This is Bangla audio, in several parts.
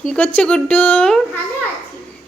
কি করছ গুড্ডু?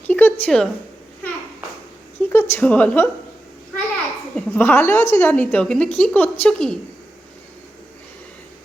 কি করছ? হ্যাঁ। কি করছ বলো? ভালো আছো। জানি তো কিন্তু কি করছ কি?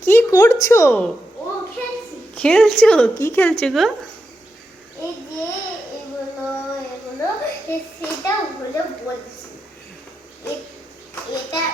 কি করছ? খেলছি। কি খেলছো গো?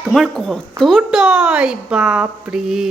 তোমার কত টয় বাপরে।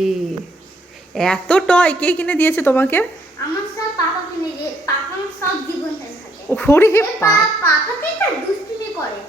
এত টয় কে কিনে দিয়েছে তোমাকে? আমার সব পাপা কিনে দিয়ে পাপা সব জীবনটা থাকে। ওরে এ পা পা- পাপা তো দুষ্টুমি করে।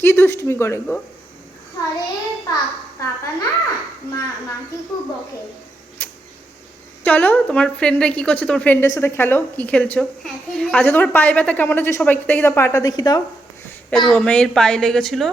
কি দুষ্টুমি করে গো? আরে পাপা না মা মাকে খুব বকে। চলো তোমার ফ্রেন্ডরা কি করছে? তোমার ফ্রেন্ডের সাথে খেলো কি খেলছো? আচ্ছা তোমার পায়ে ব্যথা কেমন আছে সবাইকে দেখি দাও পাটা দেখি দাও। মেয়ের পায়ে লেগেছিল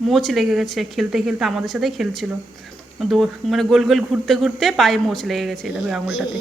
মোচ লেগে গেছে খেলতে খেলতে আমাদের সাথে খেলছিল। মানে গোল গোল ঘুরতে ঘুরতে পায়ে মোচ লেগে গেছে এই দেখো আঙুলটাতে।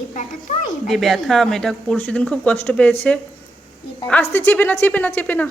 দিয়ে ব্যথা, মেয়েটা পরশু দিন খুব কষ্ট পেয়েছে। আসতে চেপে না চেপে না চেপে না।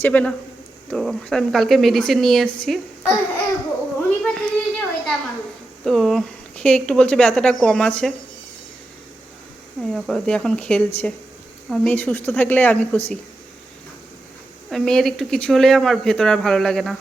চেপে না। তো আমি কালকে মেডিসিন নিয়ে এসেছি। তো খেয়ে একটু বলছে ব্যথাটা কম আছে। দিয়ে এখন খেলছে। আর মেয়ে সুস্থ থাকলে আমি খুশি। মেয়ের একটু কিছু হলে আমার ভেতর আর ভালো লাগে না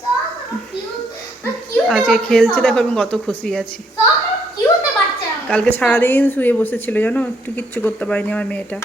সব আমার cute, আমার cute আজকে খেলছে, দেখো আমি কত খুশি আছি। কালকে সারাদিন শুয়ে বসেছিল, জানো? একটু কিচ্ছু করতে পারিনি আমার মেয়েটা।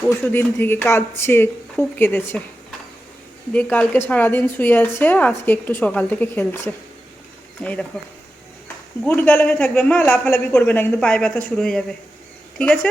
পরশু দিন থেকে কাঁদছে, খুব কেঁদেছে। দিয়ে কালকে সারাদিন শুয়ে আছে, আজকে একটু সকাল থেকে খেলছে। এই দেখো। গুড গাল হয়ে থাকবে মা, লাফালাফি করবে না, কিন্তু পায়ে ব্যথা শুরু হয়ে যাবে। ঠিক আছে।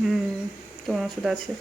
হুম, তোমার ওষুধ আছে।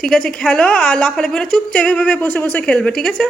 ঠিক আছে, খেলো, আর লাফালাফি করে চুপচাপ এভাবে বসে বসে খেলবে, ঠিক আছে?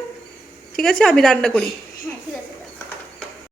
ঠিক আছে, আমি রান্না করি। হ্যাঁ, ঠিক